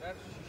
That's